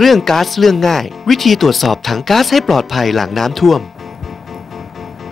เรื่องก๊าซเรื่องง่าย วิธีตรวจสอบถังก๊าซให้ปลอดภัยหลังน้ำท่วม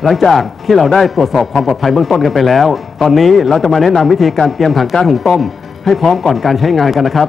หลังจากที่เราได้ตรวจสอบความปลอดภัยเบื้องต้นกันไปแล้ว ตอนนี้เราจะมาแนะนำวิธีการเตรียมถังก๊าซหุงต้ม ให้พร้อมก่อนการใช้งานกันนะครับ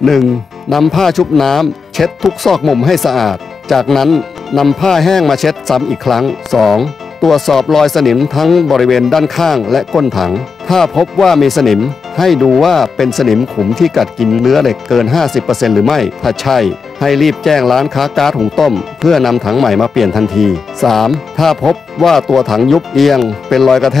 1. นำผ้าชุบน้ำเช็ดทุกซอกมุมให้สะอาด จากนั้นนำผ้าแห้งมาเช็ดซ้ำอีกครั้ง 2. ตรวจสอบรอยสนิมทั้งบริเวณด้านข้างและก้นถัง ถ้าพบว่ามีสนิม ให้ดูว่าเป็นสนิมขุมที่กัดกินเนื้อเหล็กเกิน 50%หรือไม่ ถ้าใช่ ให้รีบแจ้งร้านค้าก๊าซหุงต้ม เพื่อนำถังใหม่มาเปลี่ยนทันที 3. ถ้าพบว่าตัวถังยุบเอียง เป็นรอยกระแท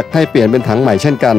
กให้เปลี่ยนเป็นถังใหม่เช่นกัน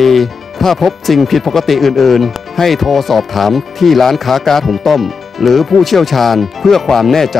4. ถ้าพบสิ่งผิดปกติอื่น ๆ ให้โทรสอบถามที่ร้านค้าก๊าซหุงต้ม หรือผู้เชี่ยวชาญเพื่อความแน่ใจ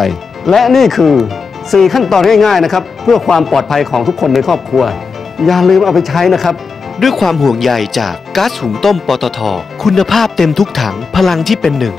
และนี่คือ 4 ขั้นตอนง่ายๆนะครับเพื่อความปลอดภัยของทุกคนในครอบครัว อย่าลืมเอาไปใช้นะครับ ด้วยความห่วงใยจากก๊าซหุงต้มปตท คุณภาพเต็มทุกถังพลังที่เป็นหนึ่ง